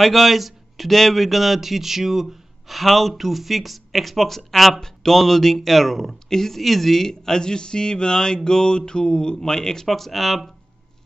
Hi guys, today we're gonna teach you how to fix Xbox app downloading error. It is easy. As you see when I go to my Xbox app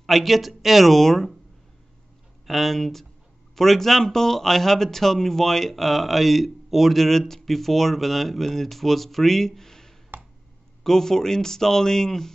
I get error. And for example I have it tell me why uh, I ordered it before when I when it was free. Go for installing.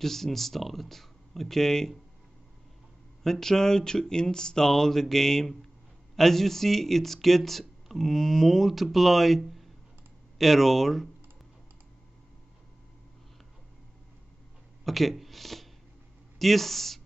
Just install it okay I try to install the game. As you see it's get multiply error. Okay. This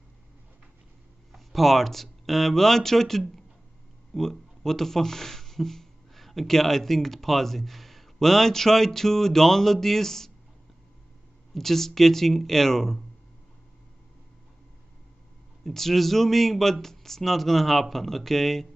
part uh, when I try to what the fuck? Okay I think it's pausing. When I try to download this just getting error it's resuming but it's not gonna happen okay?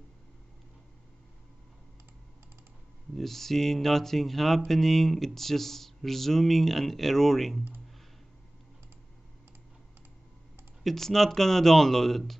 You see nothing happening it's just resuming and erroring. It's not gonna download it.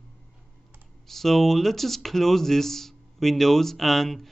So let's just close this windows and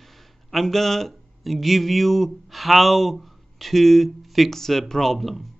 I'm gonna give you how to fix the problem.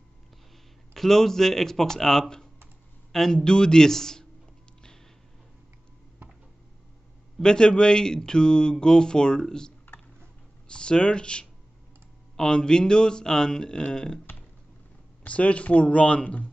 Close the Xbox app and do this better way to go for search on Windows and uh, search for run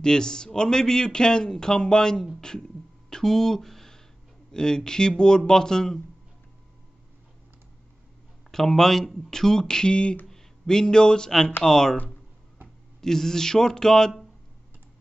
this. Or maybe you can combine two uh, keyboard button combine two key Windows and R. This is a shortcut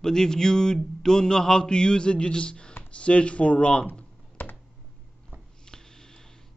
but if you don't know how to use it you just search for run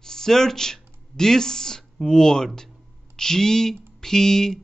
search this word gp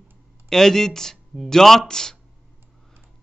edit dot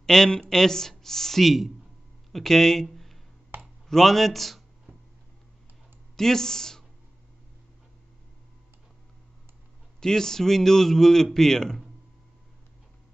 msc okay? Run it. This this windows will appear.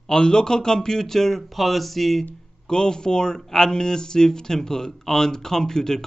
On local computer policy go for administrative template on computer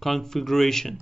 configuration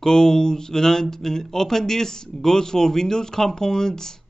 goes when I when open this goes for Windows components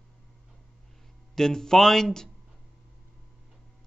then find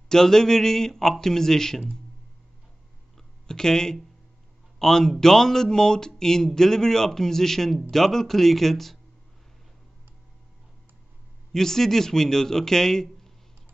delivery optimization. Okay? On download mode in delivery optimization double click it. You see this windows okay?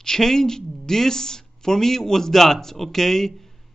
Change this for me was that okay?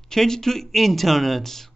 Change it to internet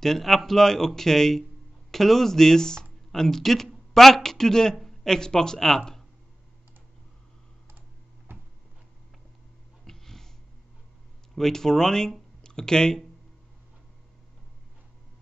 then apply ok close this and get back to the Xbox app. Wait for running okay.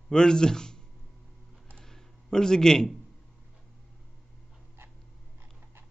Where's the where's the game?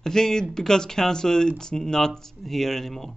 I think it because cancel it's not here anymore.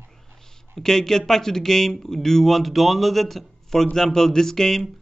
Okay get back to the game. Do you want to download it? For example this game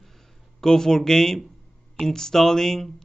go for game installing.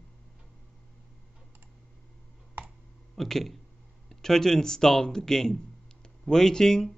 Okay try to install the game. Waiting.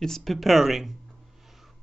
It's preparing.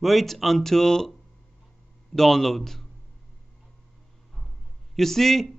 Wait until download. You see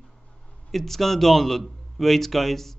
it's gonna download. Wait guys.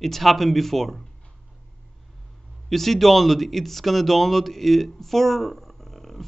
It's happened before you see download it's gonna download for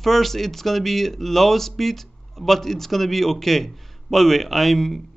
first it's gonna be low speed but it's gonna be okay. By the way i'm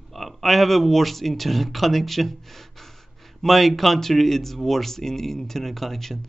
i have a worse internet connection. My country is worse in internet connection.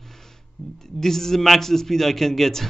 This is the max speed i can get.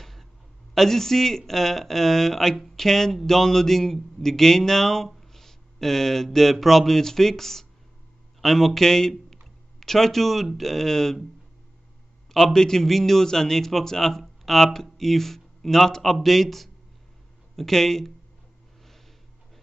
As you see uh, uh, i can downloading the game now. Uh, the problem is fixed. I'm okay. Try to uh, updating Windows and Xbox app, app if not update. Okay.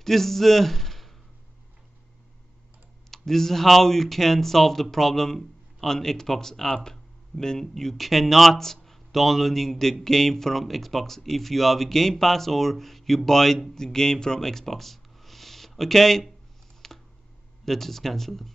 This is uh, this is how you can solve the problem on Xbox app when you cannot downloading the game from Xbox. If you have a Game Pass or you buy the game from Xbox. Okay. Let's just cancel them.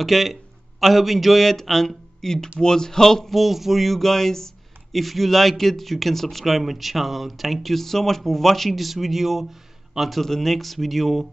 Okay. I hope you enjoy it and it was helpful for you guys. If you like it you can subscribe my channel. Thank you so much for watching this video. Until the next video.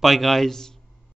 Bye guys